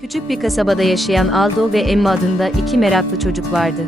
Küçük bir kasabada yaşayan Aldo ve Emma adında iki meraklı çocuk vardı.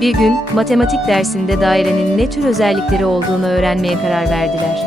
Bir gün, matematik dersinde dairenin ne tür özellikleri olduğunu öğrenmeye karar verdiler.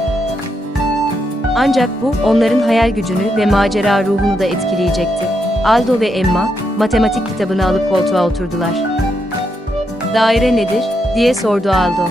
Ancak bu, onların hayal gücünü ve macera ruhunu da etkileyecekti. Aldo ve Emma, matematik kitabını alıp koltuğa oturdular. Daire nedir, diye sordu Aldo.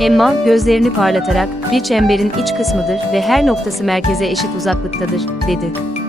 Emma, gözlerini parlatarak, bir çemberin iç kısmıdır ve her noktası merkeze eşit uzaklıktadır, dedi.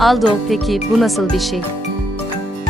Aldo, peki bu nasıl bir şey?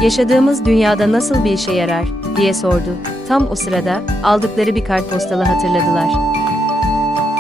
Yaşadığımız dünyada nasıl bir işe yarar, diye sordu. Tam o sırada, aldıkları bir kartpostalı hatırladılar.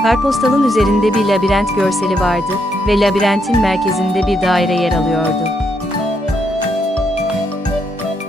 Kartpostalın üzerinde bir labirent görseli vardı ve labirentin merkezinde bir daire yer alıyordu.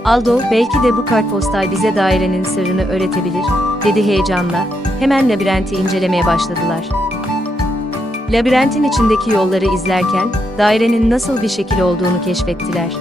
Aldo, belki de bu kartpostal bize dairenin sırrını öğretebilir, dedi heyecanla. Hemen labirenti incelemeye başladılar. Labirentin içindeki yolları izlerken, dairenin nasıl bir şekil olduğunu keşfettiler.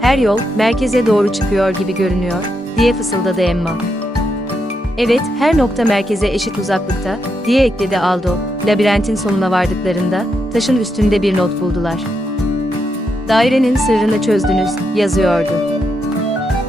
Her yol, merkeze doğru çıkıyor gibi görünüyor, diye fısıldadı Emma. Evet, her nokta merkeze eşit uzaklıkta, diye ekledi Aldo. Labirentin sonuna vardıklarında, taşın üstünde bir not buldular. Dairenin sırrını çözdünüz, yazıyordu.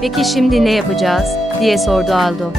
Peki şimdi ne yapacağız, diye sordu Aldo.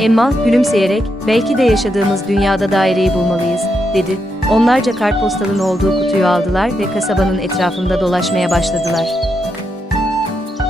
Emma, gülümseyerek, belki de yaşadığımız dünyada daireyi bulmalıyız, dedi. Onlarca kartpostalın olduğu kutuyu aldılar ve kasabanın etrafında dolaşmaya başladılar.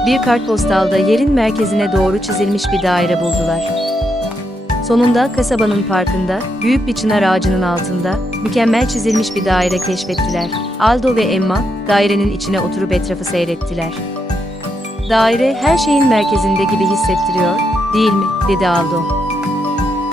Bir kartpostalda yerin merkezine doğru çizilmiş bir daire buldular. Sonunda kasabanın parkında, büyük bir çınar ağacının altında, mükemmel çizilmiş bir daire keşfettiler. Aldo ve Emma, dairenin içine oturup etrafı seyrettiler. Daire her şeyin merkezinde gibi hissettiriyor, değil mi? dedi Aldo.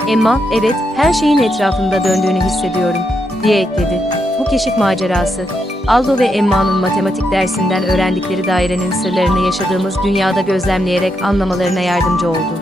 Emma, evet, her şeyin etrafında döndüğünü hissediyorum, diye ekledi. Bu keşif macerası, Aldo ve Emma'nın matematik dersinden öğrendikleri dairenin sırlarını yaşadığımız dünyada gözlemleyerek anlamalarına yardımcı oldu.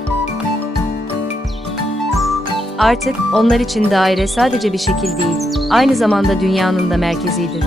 Artık onlar için daire sadece bir şekil değil, aynı zamanda dünyanın da merkezidir.